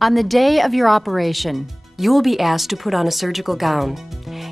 On the day of your operation, You will be asked to put on a surgical gown.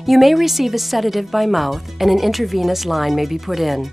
You may receive a sedative by mouth and an intravenous line may be put in.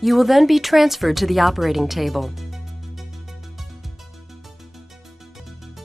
You will then be transferred to the operating table.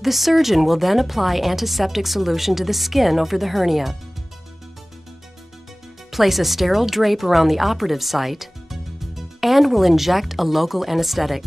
The surgeon will then apply antiseptic solution to the skin over the hernia. Place a sterile drape around the operative site and will inject a local anesthetic.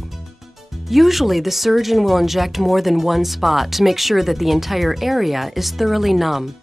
Usually, the surgeon will inject more than one spot to make sure that the entire area is thoroughly numb.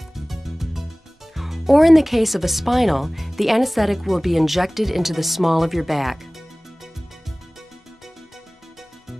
Or in the case of a spinal, the anesthetic will be injected into the small of your back.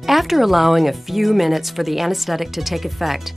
After allowing a few minutes for the anesthetic to take effect,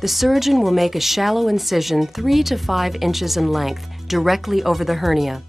the surgeon will make a shallow incision 3 to 5 inches in length directly over the hernia.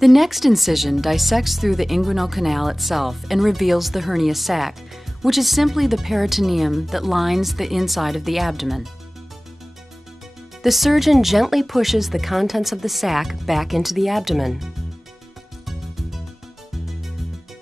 The next incision dissects through the inguinal canal itself and reveals the hernia sac, which is simply the peritoneum that lines the inside of the abdomen. The surgeon gently pushes the contents of the sac back into the abdomen.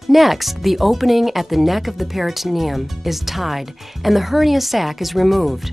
Next, the opening at the neck of the peritoneum is tied and the hernia sac is removed.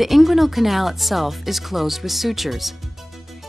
The inguinal canal itself is closed with sutures.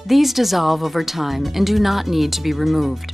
These dissolve over time and do not need to be removed.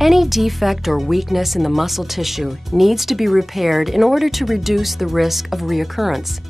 Any defect or weakness in the muscle tissue needs to be repaired in order to reduce the risk of reoccurrence.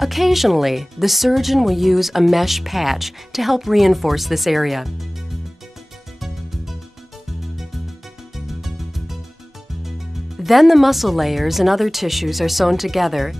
Occasionally, the surgeon will use a mesh patch to help reinforce this area. Then the muscle layers and other tissues are sewn together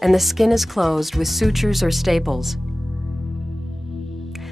and the skin is closed with sutures or staples.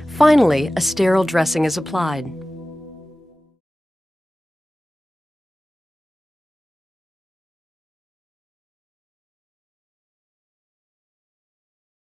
Finally, a sterile dressing is applied.